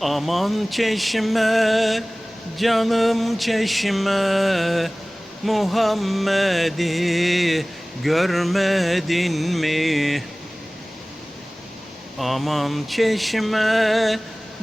Aman çeşme, canım çeşme, Muhammed'i görmedin mi? Aman çeşme,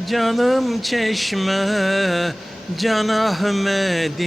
canım çeşme, Can Ahmet'i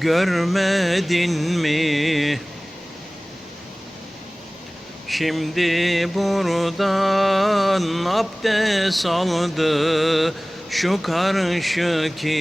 görmedin mi? Şimdi buradan abdest aldı şu karşıki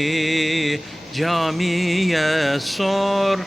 camiye sor.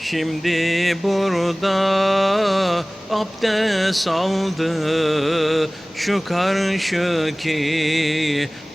Şimdi burada abdest aldı şu karşıki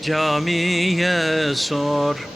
camiye sor.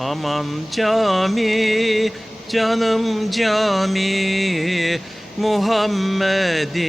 Aman cami, canım cami, Muhammed'i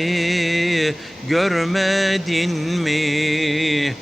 görmedin mi?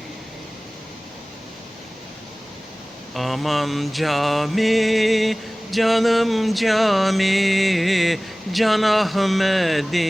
Aman cami, canım cami, Can Ahmet'i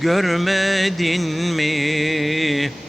görmedin mi?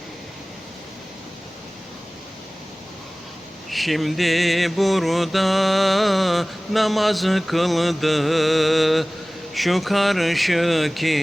Şimdi burada namaz kıldı. Şu karşıki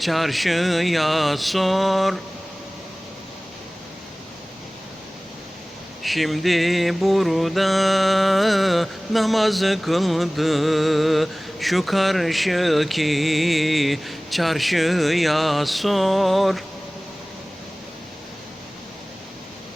çarşıya sor. Şimdi burada namaz kıldı. Şu karşıki çarşıya sor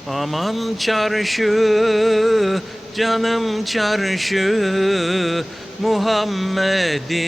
Aman çarşı, canım çarşı, Muhammed'i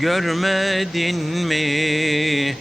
görmedin mi?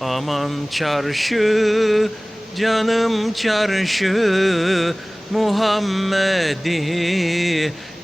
Aman çarşı, canım çarşı, Muhammed'i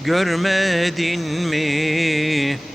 görmedin mi?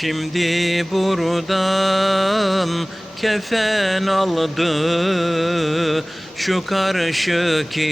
Şimdi buradan kefen aldı şu karşıki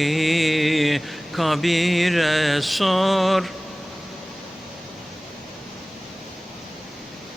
kabire sor.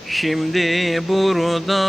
Şimdi burada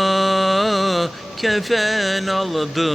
kefen aldı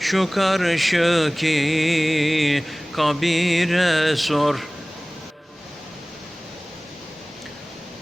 şu karşıki kabire sor.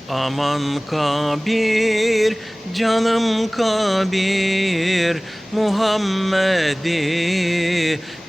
Aman kabir, canım kabir, Muhammed'i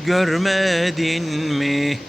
görmedin mi?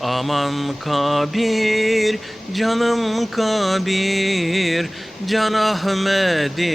Aman kabir, canım kabir, Can Ahmet'i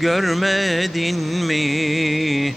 görmedin mi?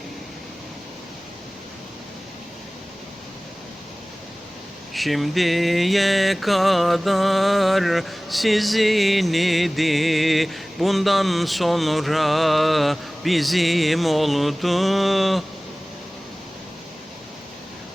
Şimdiye kadar sizin idi Bundan sonra bizim oldu.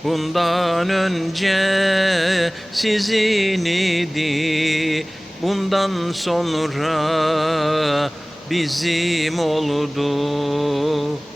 Bundan önce sizin idi Bundan sonra bizim oldu